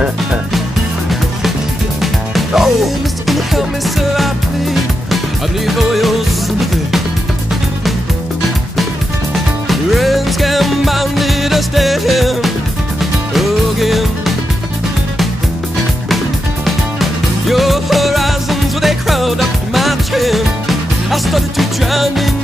Hey, help me, sir? I plead, I need for your sympathy. Rains can bound me to stand again. Your horizons, well, they crowd up my chin. I started to drown in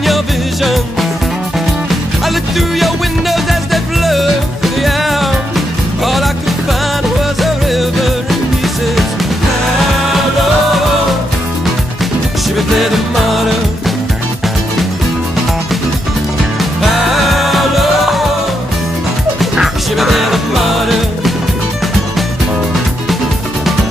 river in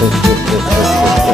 Gracias.